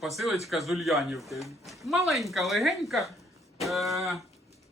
посилочка з Ульянівки. Маленька, легенька. Е,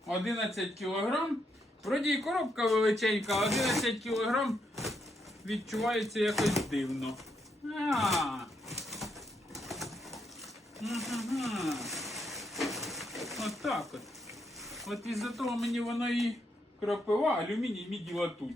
11 кілограм. Вроді і коробка величенька, 11 кілограм відчувається якось дивно. А. Мгм. От так от. От із-за того мені воно і крапива, алюміній, міді, латунь.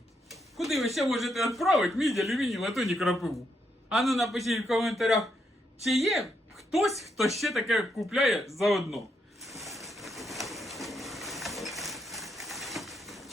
Куди ви ще можете відправити міді, алюміній, латунь і крапиву? А ну напишіть в коментарях, чи є хтось, хто ще таке купляє заодно.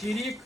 Чирік.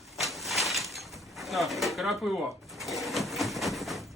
Так, крапива.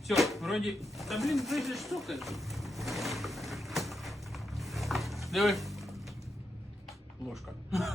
Все, вроді. Та блін, це ж штука. Диви. Ложка.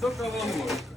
Сокова ложка.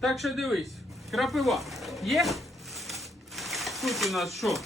Так що дивись, крапива є? Тут у нас що?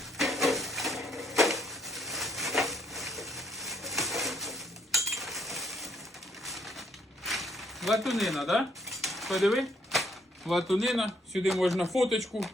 Латунина, да? Подиви. Латунина. Сюди можна фоточку.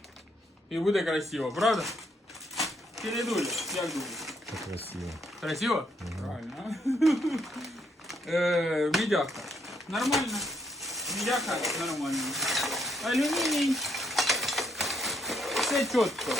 І буде красиво, правда? Не дуже? Як думаєш? Красиво. Красиво? Правильно. Е, Мідяка. Нормально. Мідяка нормально. Алюміній. Все чітко.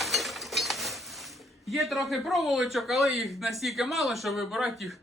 Є трохи проволочок, але їх настільки мало, що вибирати їх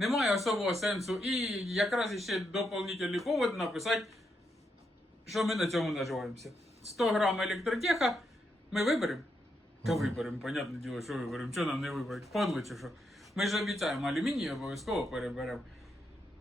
немає особого сенсу. І якраз ще доповнительний повод написати, що ми на цьому наживаємося. 100 грам електротеха ми виберемо. Та виберемо, понятне діло, що виберемо. Що нам не вибрати? Падли чи що? Ми ж обіцяємо алюміній, обов'язково переберемо.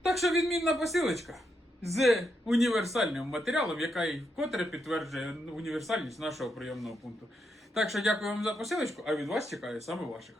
Так що відмінна посилочка з універсальним матеріалом, яка і вкотре підтверджує універсальність нашого прийомного пункту. Так що дякую вам за посилочку, а від вас чекаю саме ваших.